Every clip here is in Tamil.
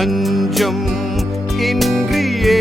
அஞ்சம் இன்றியே.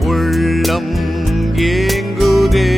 உள்ளம் ஏங்குதே.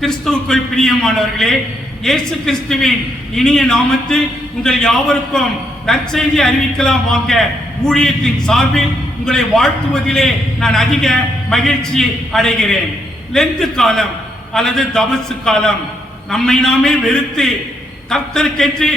கிறிஸ்துவுக்குள் பிரியமானவர்களே இயேசு கிறிஸ்துவின் இனிய நாமத்தில் உங்கள் யாவருக்கும் நற்செய்தி அறிவிக்கலாம் வாங்க ஊழியத்தின் சார்பில் உங்களை வாழ்த்துவதிலே நான் அதிக மகிழ்ச்சி அடைகிறேன். லெந்து காலம் அல்லது தபசு காலம் நம்மை நாமே வெறுத்து கர்த்தருக்கென்று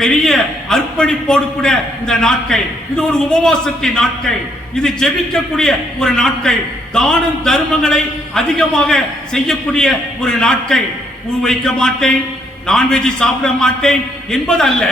பெரிய அர்ப்பணிப்போடு கூட இந்த நாட்கள். இது ஒரு உபவாசத்தின் நாட்கள். இது ஜெபிக்கக்கூடிய ஒரு நாட்கள். தானம் தர்மங்களை அதிகமாக செய்யக்கூடிய ஒரு நாட்கள். பூ வைக்க மாட்டேன் நான்வெஜ் சாப்பிட மாட்டேன் என்பதல்ல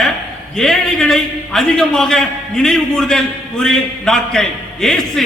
ஏழைகளை அதிகமாக நினைவு கூறுதல் ஒரு நாட்கள். இயேசு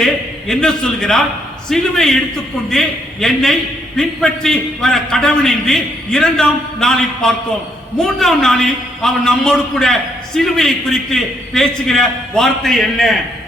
என்ன சொல்கிறார்? சிலுவை எடுத்துக்கொண்டு என்னை பின்பற்றி வர கடவுள் என்று இரண்டாம் நாளில் பார்த்தோம். மூன்றாம் நாளில் அவன் நம்மோடு கூட சிலுவையை குறித்து பேசுகிற வார்த்தை என்ன?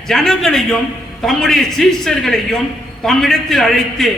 ஜனங்களையும் தம்முடைய சீஷர்களையும் தம்மிடத்தில் அழைத்து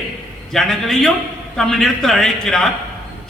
ஜனங்களையும் தம்மிடத்தில் அழைக்கிறார்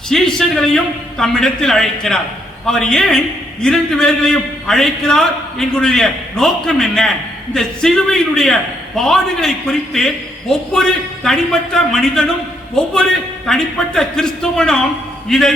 சீஷர்களையும் தம்மிடத்தில் அழைக்கிறார். அவர் ஏன் இரண்டு பேர்களையும் அழைக்கிறார் எங்களுடைய நோக்கம் என்ன? இந்த சிலுவையினுடைய பாடுகளை குறித்து ஒவ்வொரு தனிப்பட்ட மனிதனும் ஒவ்வொரு தனிப்பட்ட கிறிஸ்துவனும் இதை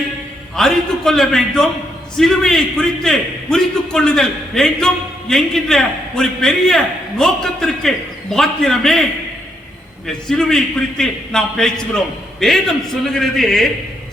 அறிந்து கொள்ள வேண்டும். சிலுவையை குறித்து புரிந்து கொள்ளுதல் வேண்டும் என்கின்ற ஒரு பெரிய நோக்கத்திற்கு மாத்திரமே இந்த சிலுவையை குறித்து நாம் பேசுகிறோம். வேதம் சொல்லுகிறது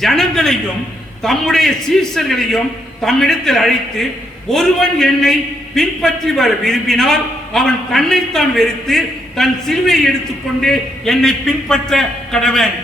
ஜனங்களையும் தம்முடைய சீசர்களையும் தம்மிடத்தில் அழைத்து ஒருவன் என்னை பின்பற்றி வர விரும்பினால் அவன் தன்னைத்தான் வெறுத்து தன் சிலுவையை எடுத்துக்கொண்டு என்னை பின்பற்ற கடவன்.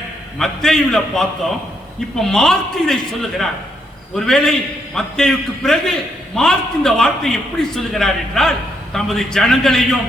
மத்தேயுல பார்த்தோம் இப்ப மார்க் இதை சொல்லுகிறார். ஒருவேளை மத்தேயுக்கு பிறகு மார்க் இந்த வார்த்தை எப்படி சொல்லுகிறார் என்றால் தமது ஜனங்களையும்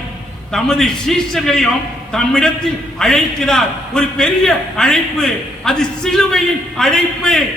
தமது சீஷர்களையும் தம்மிடத்தில் அழைக்கிறார். ஒரு பெரிய அழைப்பு. அது சிலுவையின் அழைப்பு.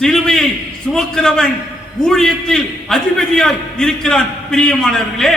சிலுவையை சுமக்கிறவன் ஊழியத்தில் அதிபதியாய் இருக்கிறான். பிரியமானவர்களே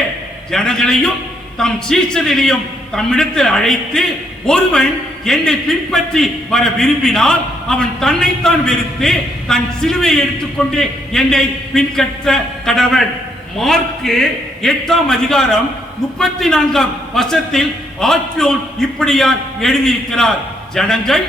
ஜனங்களையும் தம் சீசர்களையும் தம்மிடத்தில் அழைத்து ஒருவன் என்னை பின்பற்றி வர விரும்பினால் அவன் தன்னைத்தான் வெறுத்து தன் சிலுவையை எடுத்துக்கொண்டு என்னை பின்பற்ற கடவன். மார்க்கு எட்டாம் அதிகாரம் முப்பத்தி நான்காம் வசத்தில் ஆக்கியோன் இப்படியார் எழுதியிருக்கிறார். ஜனங்கள்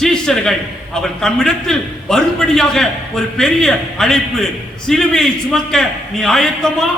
சீஷர்கள் அவன் தம்மிடத்தில் வரும்படியாக ஒரு பெரிய அழைப்பு. சிலுவையை சுமக்க நீ ஆயத்தமா?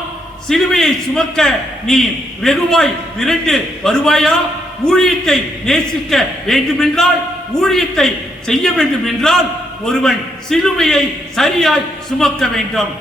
சிலுவையை சுமக்க நீ வெகுவாய் விரண்டு வருவாயா? ஊழியத்தை நேசிக்க வேண்டுமென்றால் ஊழியத்தை செய்ய வேண்டும் என்றால் ஒருவன் சிலுவையை சரியாய் சுமக்க வேண்டும்.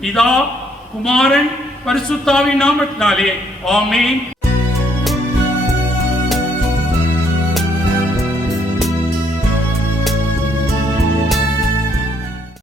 இதா குமாரன் பரிசுத்தாவின் நாமத்தினாலே. ஆமேன்.